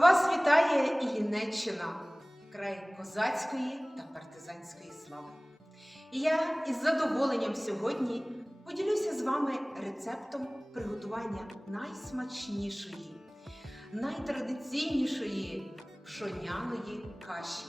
Вас вітає Іллінеччина, край козацької та партизанської слави. І я із задоволенням сьогодні поділюся з вами рецептом приготування найсмачнішої, найтрадиційнішої пшоняної каші,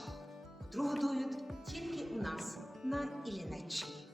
яку готують тільки у нас на Іллінеччині.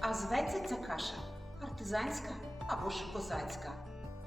А зветься ця каша партизанська або ж козацька.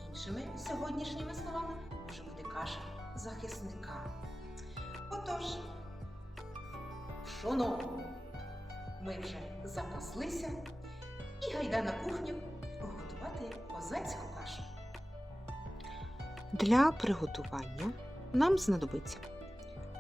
Іншими сьогоднішніми словами може бути каша захисника. Отож, пшоно ми вже запаслися і гайда на кухню готувати козацьку кашу. Для приготування нам знадобиться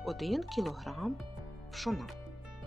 1 кг пшона,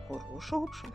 хорошого пшона,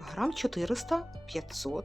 грам 400-500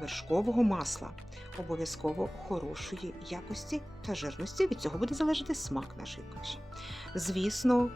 вершкового масла, обов'язково хорошої якості та жирності. Від цього буде залежати смак нашої каші. Звісно,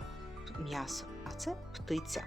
м'ясо, а це птиця,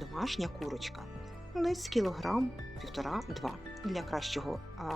домашня курочка. Десь кілограм, півтора-два. Для кращого а,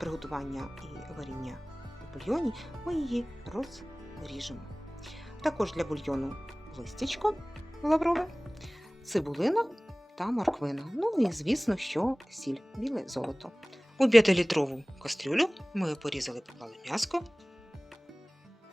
приготування і варіння в бульйоні ми її розріжемо. Також для бульйону листячко лаврове, цибулина та морквина. Ну і звісно, що сіль, біле золото. У 5-літрову кастрюлю ми порізали поклали м'яско.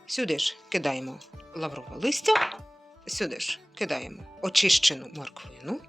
Сюди ж кидаємо лаврове листя, сюди ж кидаємо очищену морквину,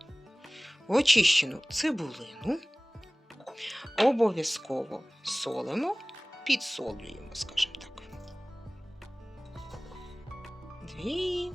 очищену цибулину. Обов'язково солимо, підсолюємо, скажімо так. Дві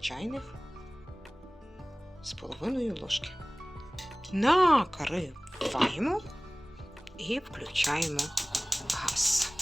чайних з половиною ложки. Накриваємо і включаємо газ.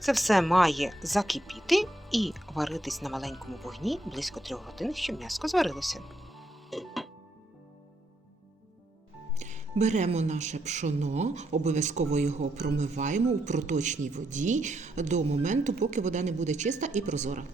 Це все має закипіти і варитись на маленькому вогні близько 3 годин, щоб м'яско зварилося. Беремо наше пшоно, обов'язково його промиваємо у проточній воді до моменту, поки вода не буде чиста і прозора.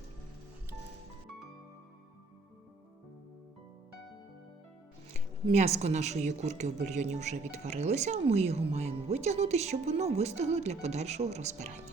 М'яско нашої курки у бульйоні вже відварилося, ми його маємо витягнути, щоб воно вистигло для подальшого розбирання.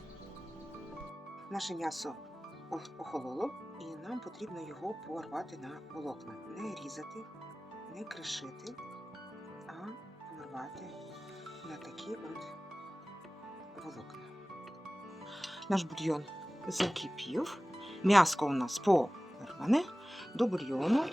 Наше м'ясо охололо, і нам потрібно його порвати на волокна. Не різати, не кришити, а порвати на такі от волокна. Наш бульйон закипів. М'яско у нас порване. До бульйону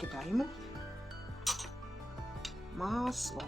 кидаємо масло.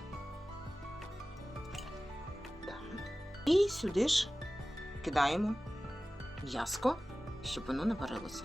Так. І сюди ж кидаємо м'яско, щоб воно не варилося.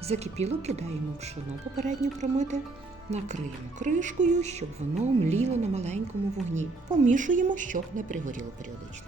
Закипіло, кидаємо пшоно попередньо промите, накриємо кришкою, щоб воно мліло на маленькому вогні. Помішуємо, щоб не пригоріло періодично.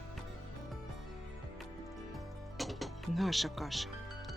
Наша каша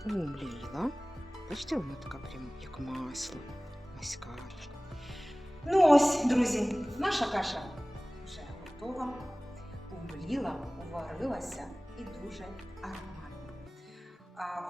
умліла. Бачите, вона така прямо як масло. Маська. Ну ось, друзі, наша каша вже готова, умліла, уварилася і дуже ароматна.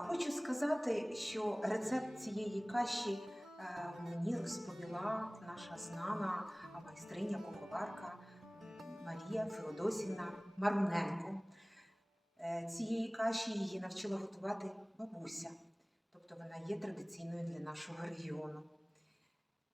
Хочу сказати, що рецепт цієї каші е, мені розповіла наша знана майстриня куховарка Марія Феодосівна Маруненко. Е, Цієї каші її навчила готувати бабуся, тобто вона є традиційною для нашого регіону.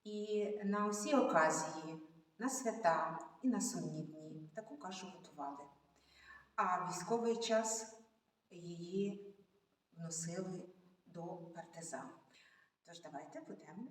І на усі оказії, на свята і на сумні дні таку кашу готували. А військовий час її вносили до партизан. Тож давайте будемо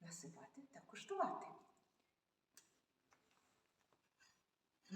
насипати та куштувати.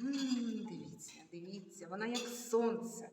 Дивіться, дивіться, вона як сонце,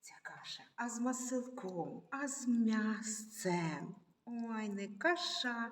ця каша, а з масилком, а з м'ясцем. Ой, не каша,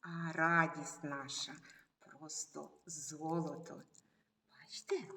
а радість наша просто золото. Бачите?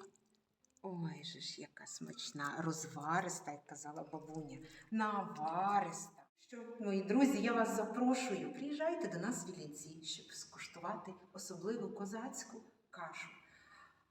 Ой же ж, яка смачна, розвариста, як казала бабуня, навариста. Що, мої друзі, я вас запрошую, приїжджайте до нас в Вілінці, щоб скуштувати особливу козацьку кашу.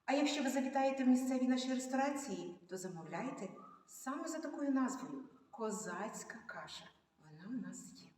А якщо ви завітаєте в місцеві наші ресторації, то замовляйте саме за такою назвою Козацька каша. Вона у нас є.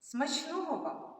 Смачного вам!